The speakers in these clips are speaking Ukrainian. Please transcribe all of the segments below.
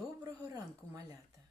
Доброго ранку, малята!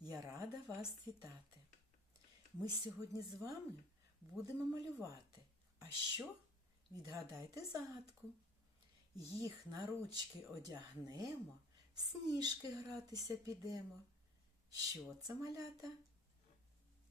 Я рада вас вітати. Ми сьогодні з вами будемо малювати. А що? Відгадайте загадку. Їх на ручки одягнемо, в сніжки гратися підемо. Що це малята?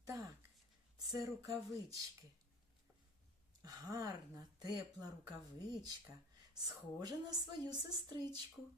Так, це рукавички. Гарна, тепла рукавичка, схожа на свою сестричку.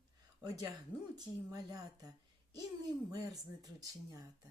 Одягнуть її малята і не мерзнуть рученята.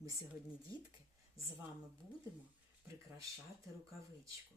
Ми сьогодні, дітки, з вами будемо прикрашати рукавичку.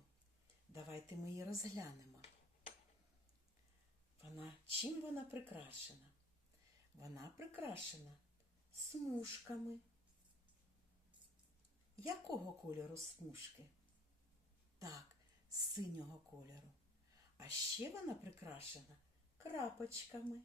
Давайте ми її розглянемо. Вона чим вона прикрашена? Вона прикрашена смужками. Якого кольору смужки? Так, синього кольору. А ще вона прикрашена крапочками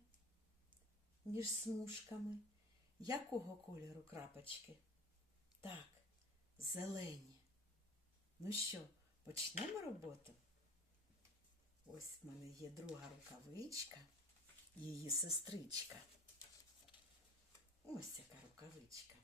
між смужками. Якого кольору крапочки? Так, зелені. Ну що, почнемо роботу? Ось в мене є друга рукавичка, її сестричка. Ось яка рукавичка.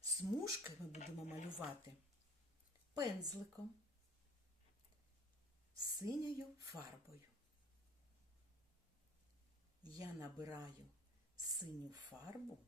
Смужки ми будемо малювати пензликом, синьою фарбою. Я набираю синю фарбу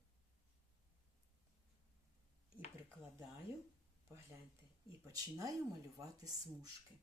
і прикладаю, погляньте, і починаю малювати смужки.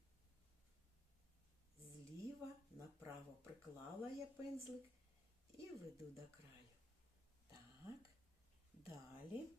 Зліва направо приклала я пензлик і веду до краю. Так, далі.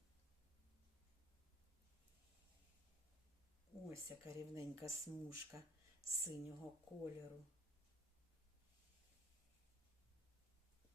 Ось яка рівненька смужка синього кольору.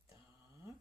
Так.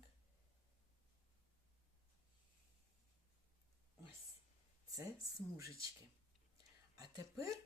Ось це смужечки. А тепер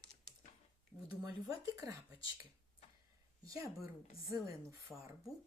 буду малювати крапочки. Я беру зелену фарбу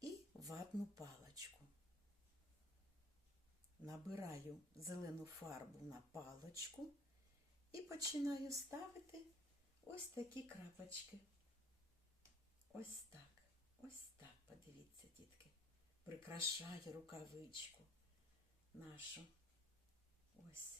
і ватну паличку. Набираю зелену фарбу на паличку і починаю ставити ось такі крапочки. Ось так, ось так, подивіться, дітки. Прикрашаю рукавичку нашу. Ось.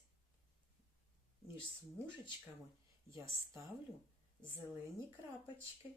Між смужечками я ставлю зелені крапочки.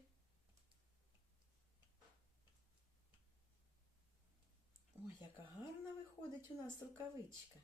Ой, яка гарна виходить у нас рукавичка.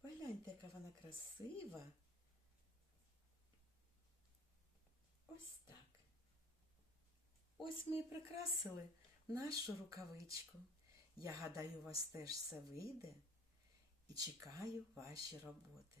Погляньте, яка вона красива. Ось так. Ось ми і прикрасили нашу рукавичку. Я гадаю, у вас теж все вийде і чекаю ваші роботи.